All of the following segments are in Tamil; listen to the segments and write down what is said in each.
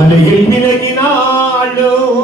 மலையில் விலகினாலும்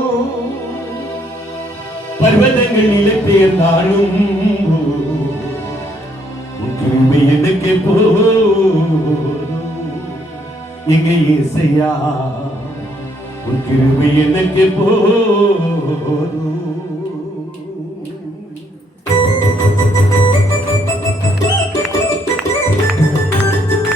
பர்வதங்கள் நிலை பெயர்ந்தாலும் உன் கிருபை எனக்கு போதும் எங்க இசையா உன் கிருபை எனக்கு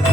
போதும்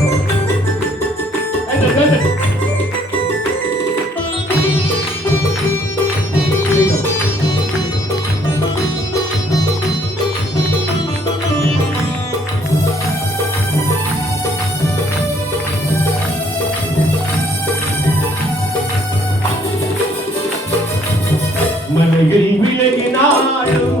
மலைகள் விலகினாலும்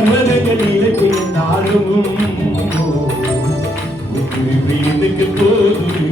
பர்வதங்கள் இலக்கினாலும் எனக்கு போதுமே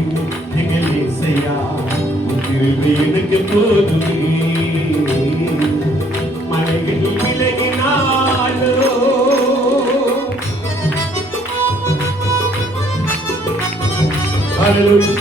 எங்கள் இசையா உத்திரவு எனக்கு போதுமே மலைகள் விலகினாலும் Hallelujah.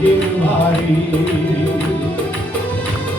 வாழ்க்கை மாற்றிடுவாரே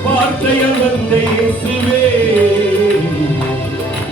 வார்த்தையால் வந்த இயேசுவே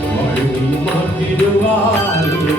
வாழ்வை மாற்றிடுவாரே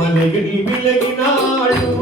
மலைகள் விலகினாலும்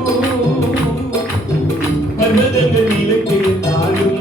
பர்வதங்கள் நிலத்திருந்தாலும்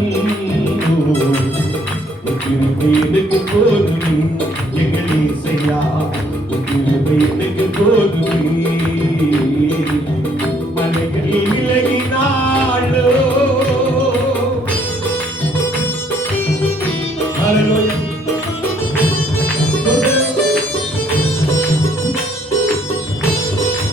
உத்திருப்பை எனக்கு போதுமே.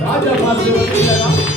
राजा पास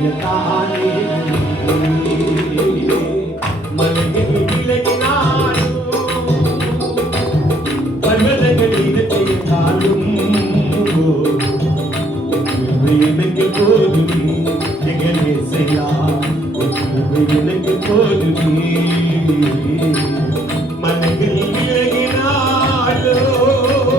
Yeah.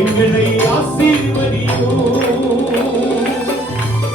எங்களை ஆசீர்வதியோ.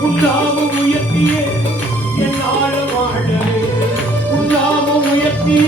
உன்னாமம் உயர்த்திய என்னால வாழவே உன்னாமம் உயர்த்திய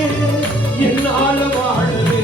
என்னால வாழவே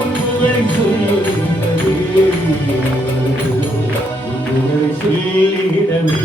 உண்மைகளை சொல்லிடவே உண்மைகளை சொல்லிடவே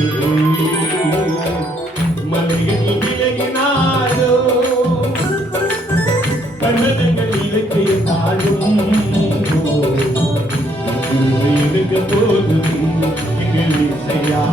இசையா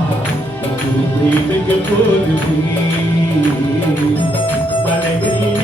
இருக்க நீ மலைகளில்